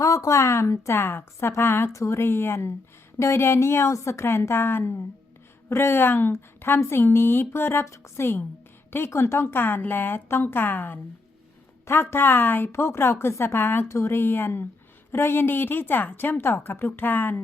ข้อความจากสภาทุเรียน โดยแดเนียลสแครนตัน เรื่องทำสิ่งนี้เพื่อรับทุกสิ่งที่คุณต้องการและต้องการ ทักทายพวกเราคือสภาทุเรียน เรายินดีที่จะเชื่อมต่อกับทุกท่าน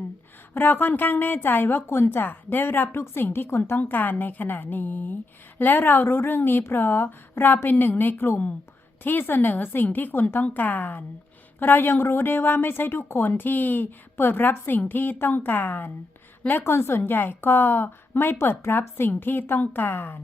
เราค่อนข้างแน่ใจว่าคุณจะได้รับทุกสิ่งที่คุณต้องการในขณะนี้ และเรารู้เรื่องนี้เพราะเราเป็นหนึ่งในกลุ่มที่เสนอสิ่งที่คุณต้องการ เรายังรู้ได้ว่าไม่ใช่ทุกคนที่เปิดรับสิ่งที่ต้องการ และคนส่วนใหญ่ก็ไม่เปิดรับสิ่งที่ต้องการ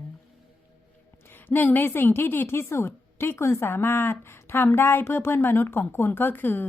หนึ่งในสิ่งที่ดีที่สุดที่คุณสามารถทำได้เพื่อเพื่อนมนุษย์ของคุณก็คือ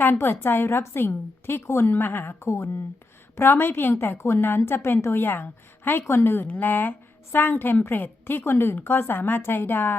การเปิดใจรับสิ่งที่คุณมาหาคุณ เพราะไม่เพียงแต่คุณนั้นจะเป็นตัวอย่างให้คนอื่นและสร้างเทมเพลตที่คนอื่นก็สามารถใช้ได้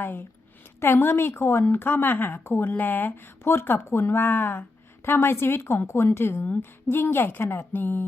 แต่เมื่อมีคนเข้ามาหาคุณและพูดกับคุณว่าทำไมชีวิตของคุณถึงยิ่งใหญ่ขนาดนี้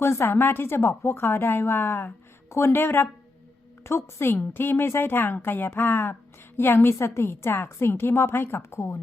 คุณสามารถที่จะบอกพวกเขาได้ว่า คุณได้รับทุกสิ่งที่ไม่ใช่ทางกายภาพ อย่างมีสติจากสิ่งที่มอบให้กับคุณ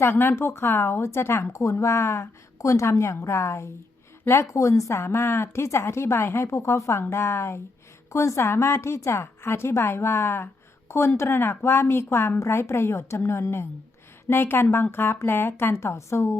จากนั้นพวกเขาจะถามคุณว่า คุณทำอย่างไร และคุณสามารถที่จะอธิบายให้พวกเขาฟังได้ คุณสามารถที่จะอธิบายว่า คุณตระหนักว่ามีความไร้ประโยชน์จำนวนหนึ่ง ในการบังคับและการต่อสู้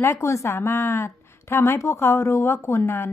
และคุณสามารถทำให้พวกเขารู้ว่าคุณนั้น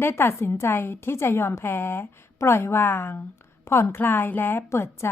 ได้ตัดสินใจที่จะยอมแพ้ ปล่อยวาง ผ่อนคลายและเปิดใจ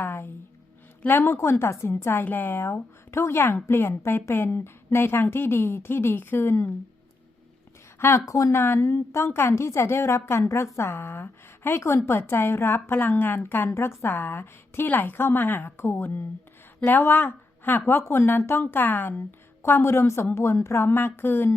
และเมื่อคุณตัดสินใจแล้ว ทุกอย่างเปลี่ยนไปเป็นในทางที่ดีที่ดีขึ้น หากคุณนั้นต้องการที่จะได้รับการรักษา ให้คุณเปิดใจรับพลังงานการรักษาที่ไหลเข้ามาหาคุณ แล้วว่า หากว่าคุณนั้นต้องการ ความอุดมสมบูรณ์พร้อมมากขึ้น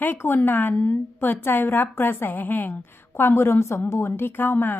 ให้คุณนั้นเปิดใจรับกระแสแห่ง ความอุดมสมบูรณ์ที่เข้ามา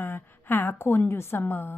หาคุณอยู่เสมอ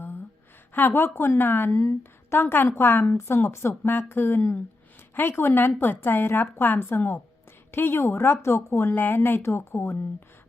หากว่าคุณนั้นต้องการความสงบสุขมากขึ้น ให้คุณนั้นเปิดใจรับความสงบ ที่อยู่รอบตัวคุณและในตัวคุณ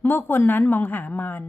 เมื่อคุณนั้นมองหามัน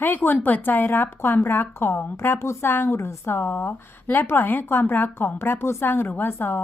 ให้คุณเปิดใจรับความรักของพระผู้สร้างหรือซอ และปล่อยให้ความรักของพระผู้สร้างหรือว่าซอ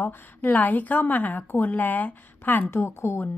ไหลเข้ามาหาคุณและผ่านตัวคุณ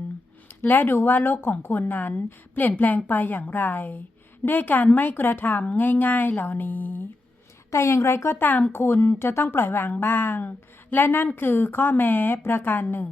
และดูว่าโลกของคุณนั้นเปลี่ยนแปลงไปอย่างไร ด้วยการไม่กระทำง่ายๆเหล่านี้แต่อย่างไรก็ตามคุณจะต้องปล่อยวางบ้าง และนั่นคือข้อแม้ประการหนึ่ง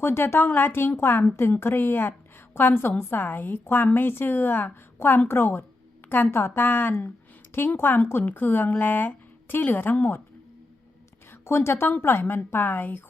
คุณจะต้องละทิ้งความตึงเครียด ความสงสัย ความไม่เชื่อ ความโกรธ การต่อต้าน ทิ้งความขุ่นเคืองและที่เหลือทั้งหมด คุณจะต้องปล่อยมันไป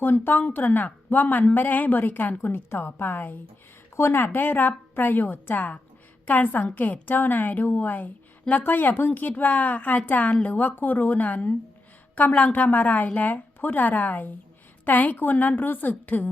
คุณต้องตระหนักว่ามันไม่ได้ให้บริการคุณอีกต่อไป คุณอาจได้รับประโยชน์จากการสังเกตเจ้านายด้วย แล้วก็อย่าเพิ่งคิดว่าอาจารย์หรือว่าครูรู้นั้นกำลังทำอะไรและพูดอะไร แต่ให้คุณนั้นรู้สึกถึง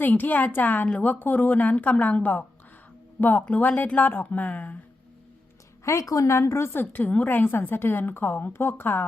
สิ่งที่อาจารย์หรือว่าครูรู้นั้นกำลังบอก บอกหรือว่าเล็ดลอดออกมา ให้คุณนั้นรู้สึกถึงแรงสั่นสะเทือนของพวกเขา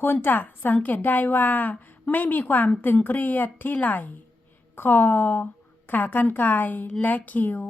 คุณจะสังเกตได้ว่า ไม่มีความตึงเครียดที่ไหล่ คอ ขากรรไกรและคิ้ว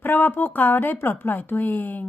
เพราะว่าพวกเขาได้ปลดปล่อยตัวเอง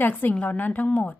จากสิ่งเหล่านั้นทั้งหมด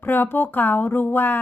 เพราะพวกเขารู้ว่า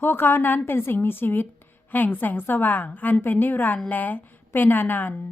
พวกเขานั้นเป็นสิ่งมีชีวิต แห่งแสงสว่างอันเป็นนิรันดร์และ เป็นอนันต์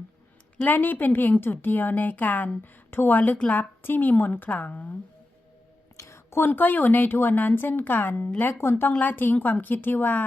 และนี่เป็นเพียงจุดเดียวในการทัวร์ลึกลับที่มีมนขลัง คุณก็อยู่ในทัวร์นั้นเช่นกัน และคุณต้องละทิ้งความคิดที่ว่า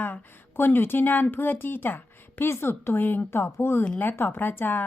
คุณอยู่ที่นั่นเพื่อที่จะพิสูจน์ตัวเองต่อผู้อื่นและต่อพระเจ้า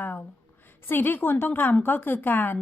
สิ่งที่คุณต้องทำก็คือการ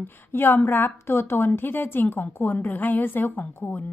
ยอมรับตัวตนที่แท้จริงของคุณหรือไฮเออร์เซลของคุณ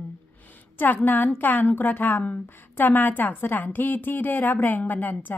จากนั้นการกระทำจะมาจากสถานที่ที่ได้รับแรงบันดาลใจ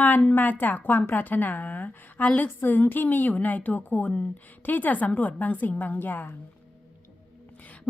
มันมาจากความปรารถนา อันลึกซึ้งที่มีอยู่ในตัวคุณ ที่จะสำรวจบางสิ่งบางอย่าง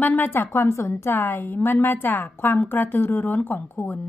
มันมาจากความสนใจ มันมาจากความกระตือรือร้นของคุณ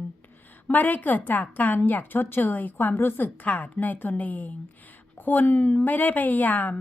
ไม่ได้เกิดจากการอยากชดเชย ความรู้สึกขาดในตนเอง คุณไม่ได้พยายาม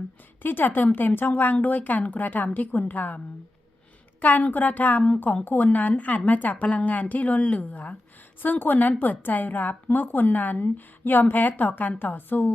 ที่จะเติมเต็มช่องว่างด้วยการกระทำที่คุณทำการกระทำของคุณนั้นอาจมาจากพลังงานที่ล้นเหลือ ซึ่งคุณนั้นเปิดใจรับเมื่อคุณนั้นยอมแพ้ต่อการต่อสู้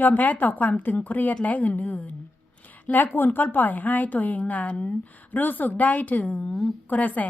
ยอมแพ้ต่อความตึงเครียดและอื่นๆ และคุณก็ปล่อยให้ตัวเองนั้น รู้สึกได้ถึงกระแส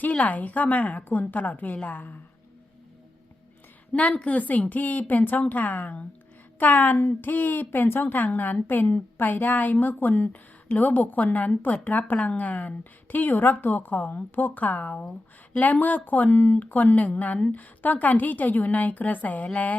ที่ไหลเข้ามาหาคุณตลอดเวลา นั่นคือสิ่งที่เป็นช่องทาง การที่เป็นช่องทางนั้นเป็นไปได้เมื่อคุณ หรือว่าบุคคลนั้นเปิดรับพลังงานที่อยู่รอบตัวของพวกเขา และเมื่อคนคนหนึ่งนั้น ต้องการที่จะอยู่ในกระแสและ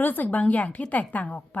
รู้สึกบางอย่างที่แตกต่างออกไป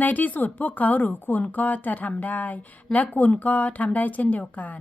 ในที่สุดพวกเขาหรือคุณก็จะทำได้ และคุณก็ทำได้เช่นเดียวกัน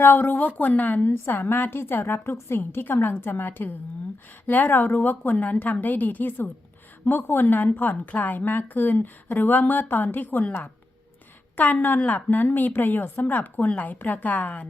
เรารู้ว่าคุณนั้นสามารถที่จะรับทุกสิ่งที่กำลังจะมาถึง และเรารู้ว่าคุณนั้นทำได้ดีที่สุดเมื่อคุณนั้นผ่อนคลายมากขึ้น หรือว่าเมื่อตอนที่คุณหลับ การนอนหลับนั้นมีประโยชน์สำหรับคุณหลายประการ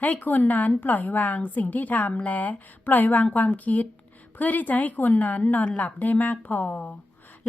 ให้คุณนั้นปล่อยวางสิ่งที่ทำและปล่อยวางความคิด เพื่อที่จะให้คุณนั้นนอนหลับได้มากพอ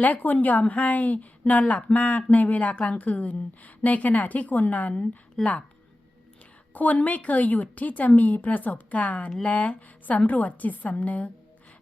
และคุณยอมให้นอนหลับมากในเวลากลางคืน ในขณะที่คุณนั้นหลับ คุณไม่เคยหยุดที่จะมีประสบการณ์ และสำรวจจิตสำนึก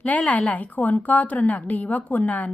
และหลาย ๆ คนก็ตระหนักดีว่าคุณนั้น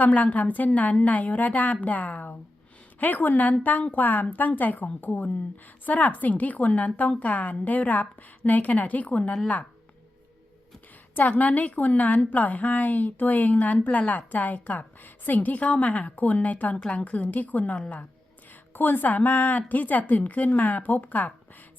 กำลังทำเช่นนั้นในระดับดาว ให้คุณนั้นตั้งความตั้งใจของคุณสำหรับสิ่งที่คุณนั้นต้องการได้รับในขณะที่คุณนั้นหลับ จากนั้นให้คุณนั้นปล่อยให้ตัวเองนั้นประหลาดใจกับสิ่งที่เข้ามาหาคุณในตอนกลางคืนที่คุณนอนหลับ คุณสามารถที่จะตื่นขึ้นมาพบกับ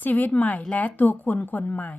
ชีวิตใหม่และตัวคุณคนใหม่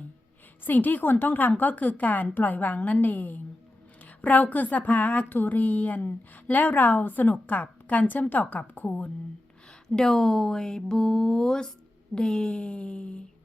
สิ่งที่คุณต้องทำก็คือการปล่อยวางนั่นเอง เราคือสภาอักทูเรียน และเราสนุกกับการเชื่อมต่อกับคุณ โดย Boost Day